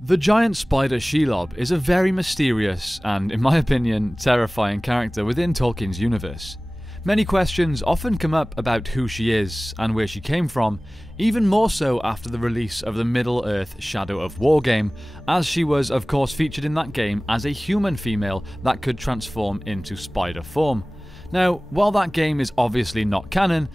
The giant spider Shelob is a very mysterious and, in my opinion, terrifying character within Tolkien's universe. Many questions often come up about who she is and where she came from, even more so after the release of the Middle-earth Shadow of War game, as she was of course featured in that game as a human female that could transform into spider form. Now, while that game is obviously not canon,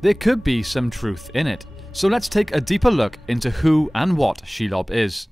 there could be some truth in it. So let's take a deeper look into who and what Shelob is.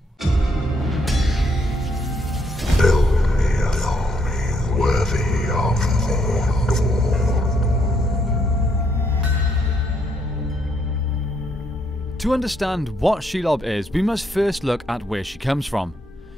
To understand what Shelob is, we must first look at where she comes from.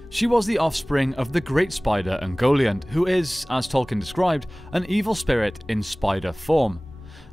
She was the offspring of the great spider Ungoliant, who is, as Tolkien described, an evil spirit in spider form.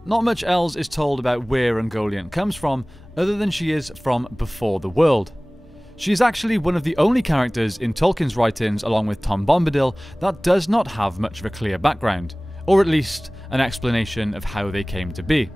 Not much else is told about where Ungoliant comes from, other than she is from before the world. She is actually one of the only characters in Tolkien's writings, along with Tom Bombadil, that does not have much of a clear background, or at least an explanation of how they came to be.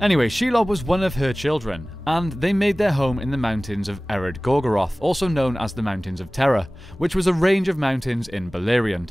Anyway, Shelob was one of her children, and they made their home in the mountains of Ered Gorgoroth, also known as the Mountains of Terror, which was a range of mountains in Beleriand.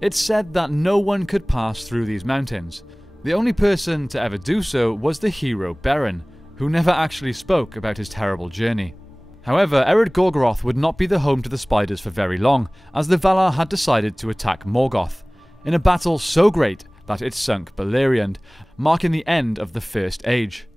It's said that no one could pass through these mountains. The only person to ever do so was the hero Beren, who never actually spoke about his terrible journey. However, Ered Gorgoroth would not be the home to the spiders for very long, as the Valar had decided to attack Morgoth, in a battle so great that it sunk Beleriand, marking the end of the First Age.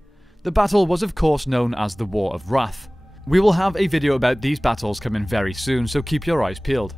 The battle was of course known as the War of Wrath. We will have a video about these battles coming very soon, so keep your eyes peeled.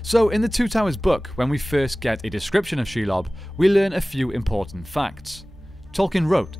So, in the Two Towers book, when we first get a description of Shelob, we learn a few important facts. Tolkien wrote,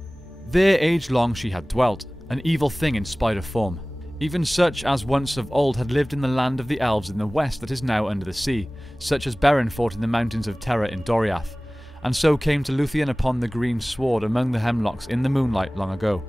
There age long she had dwelt, an evil thing in spider form even such as once of old had lived in the land of the elves in the west that is now under the sea, such as Beren fought in the mountains of Terror in Doriath, and so came to Luthien upon the green sward among the hemlocks in the moonlight long ago.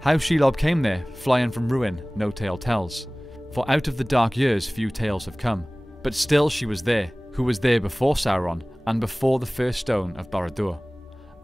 How Shelob came there, flying from ruin, no tale tells. For out of the dark years few tales have come. But still she was there, who was there before Sauron, and before the first stone of Barad-dûr.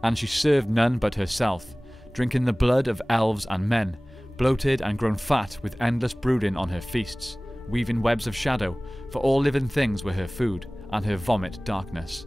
And she served none but herself, drinking the blood of elves and men, bloated and grown fat with endless brooding on her feasts, weaving webs of shadow, for all living things were her food, and her vomit darkness.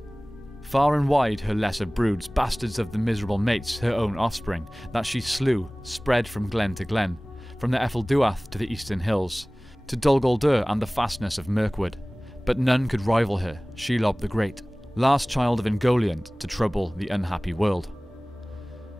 Far and wide her lesser broods, bastards of the miserable mates, her own offspring, that she slew, spread from glen to glen, from the Ephel-Duath to the eastern hills, to Dol Guldur and the fastness of Mirkwood. But none could rival her, Shelob the Great, last child of Ungoliant to trouble the unhappy world.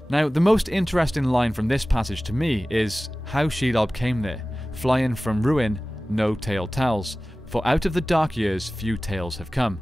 Now, the most interesting line from this passage to me is how Shelob came there, flying from ruin, no tale tells, for out of the dark years few tales have come.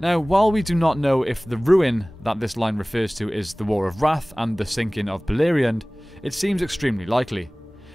Now, while we do not know if the ruin that this line refers to is the War of Wrath and the sinking of Beleriand, it seems extremely likely.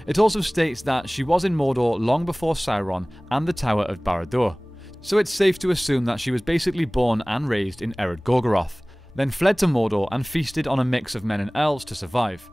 It also states that she was in Mordor long before Sauron and the Tower of Barad-dûr, so it's safe to assume that she was basically born and raised in Ered Gorgoroth, then fled to Mordor and feasted on a mix of men and elves to survive.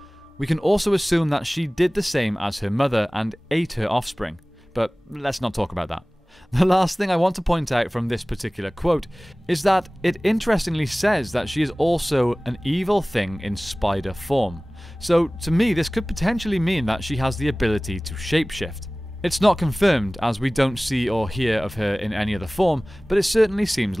We can also assume that she did the same as her mother and ate her offspring, but let's not talk about that. The last thing I want to point out from this particular quote is that it interestingly says that she is also an evil thing in spider form. So to me, this could potentially mean that she has the ability to shapeshift. It's not confirmed, as we don't see or hear of her in any other form, but it certainly seems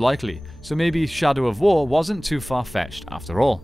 likely, so maybe Shadow of War wasn't too far-fetched after all.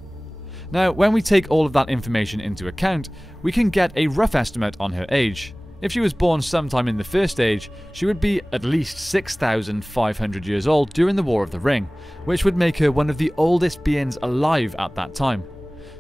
Now, when we take all of that information into account, we can get a rough estimate on her age. If she was born sometime in the First Age, she would be at least 6,500 years old during the War of the Ring, which would make her one of the oldest beings alive at that time.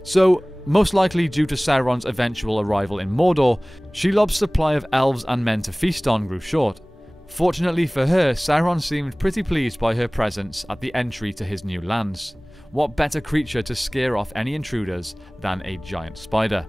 So, most likely due to Sauron's eventual arrival in Mordor, Shelob's supply of elves and men to feast on grew short. Fortunately for her, Sauron seemed pretty pleased by her presence at the entry to his new lands. What better creature to scare off any intruders than a giant spider?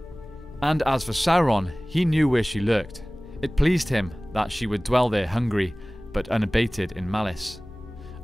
And as for Sauron, he knew where she lurked. It pleased him that she would dwell there hungry, but unabated in malice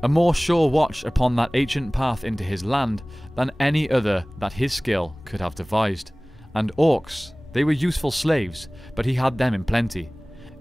a more sure watch upon that ancient path into his land than any other that his skill could have devised. And orcs, they were useful slaves, but he had them in plenty.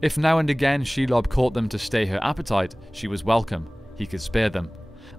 If now and again Shelob caught them to stay her appetite, she was welcome, he could spare them.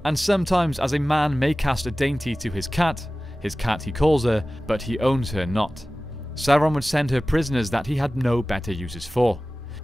And sometimes as a man may cast a dainty to his cat, his cat he calls her, but he owns her not. Sauron would send her prisoners that he had no better uses for.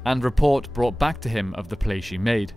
and report brought back to him of the play she made.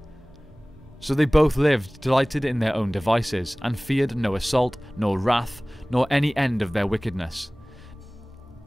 So they both lived delighted in their own devices, and feared no assault, nor wrath, nor any end of their wickedness.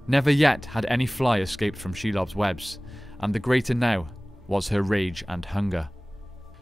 Never yet had any fly escaped from Shelob's webs, and the greater now was her rage and hunger.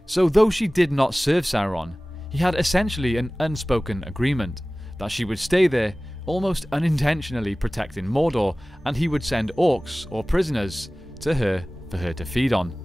So though she did not serve Sauron, he had essentially an unspoken agreement that she would stay there, almost unintentionally protecting Mordor, and he would send orcs or prisoners to her for her to feed on.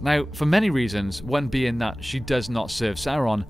Now, for many reasons, one being that she does not serve Sauron,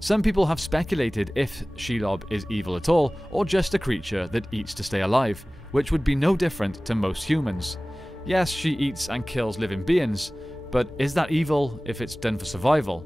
some people have speculated if Shelob is evil at all, or just a creature that eats to stay alive, which would be no different to most humans. Yes, she eats and kills living beings, but is that evil if it's done for survival?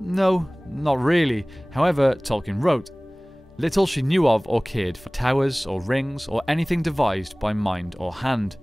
No, not really. However, Tolkien wrote, Little she knew of or cared for towers or rings or anything devised by mind or hand,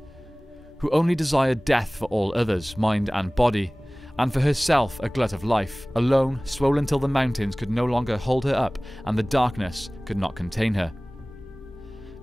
who only desired death for all others, mind and body, and for herself a glut of life, alone, swollen till the mountains could no longer hold her up and the darkness could not contain her.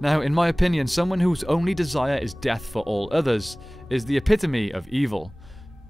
Now, in my opinion, someone whose only desire is death for all others is the epitome of evil.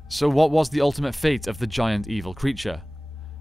So, what was the ultimate fate of the giant evil creature?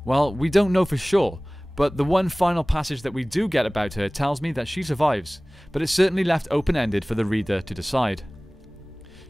Well, we don't know for sure, but the one final passage that we do get about her tells me that she survives, but it's certainly left open ended for the reader to decide.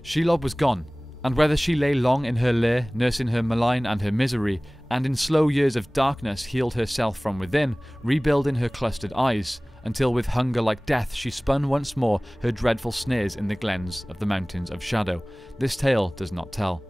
Shelob was gone, and whether she lay long in her lair, nursing her malign and her misery, and in slow years of darkness healed herself from within, rebuilding her clustered eyes, until with hunger like death she spun once more her dreadful snares in the glens of the mountains of shadow, this tale does not tell.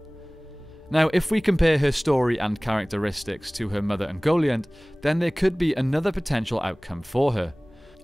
Now, if we compare her story and characteristics to her mother Ungoliant, then there could be another potential outcome for her.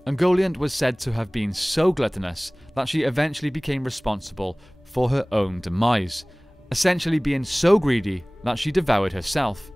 Ungoliant was said to have been so gluttonous that she eventually became responsible for her own demise, essentially being so greedy that she devoured herself.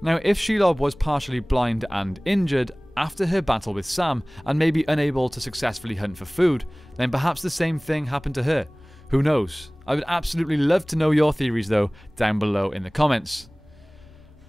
Now, if Shelob was partially blind and injured after her battle with Sam and maybe unable to successfully hunt for food, then perhaps the same thing happened to her. Who knows? I would absolutely love to know your theories though down below in the comments.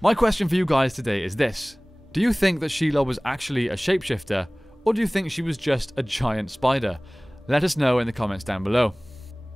My question for you guys today is this. Do you think that Shelob was actually a shapeshifter or do you think she was just a giant spider? Let us know in the comments down below.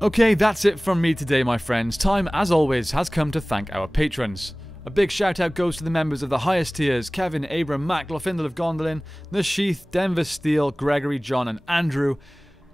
Okay, that's it from me today, my friends. Time, as always, has come to thank our patrons. A big shout out goes to the members of the highest tiers Kevin, Abram, Mac, Glorfindel of Gondolin, The Sheath, Denver Steel, Gregory, John, and Andrew.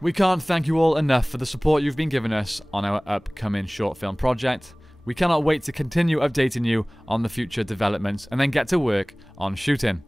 We can't thank you all enough for the support you've been giving us on our upcoming short film project. We cannot wait to continue updating you on the future developments and then get to work on shooting.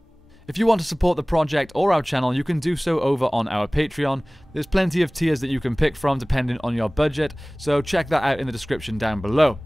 If you want to support the project or our channel, you can do so over on our Patreon. There's plenty of tiers that you can pick from depending on your budget, so check that out in the description down below.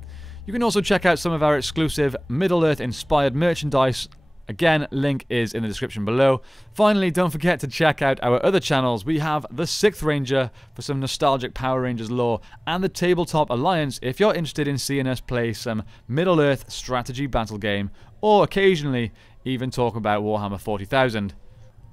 You can also check out some of our exclusive Middle-earth inspired merchandise Again, link is in the description below. Finally, don't forget to check out our other channels. We have The Sixth Ranger for some nostalgic Power Rangers lore, and the Tabletop Alliance if you're interested in seeing us play some Middle-earth strategy battle game, or occasionally even talk about Warhammer 40,000.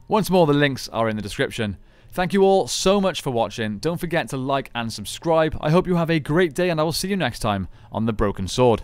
Once more, the links are in the description. Thank you all so much for watching. Don't forget to like and subscribe. I hope you have a great day, and I will see you next time on The Broken Sword.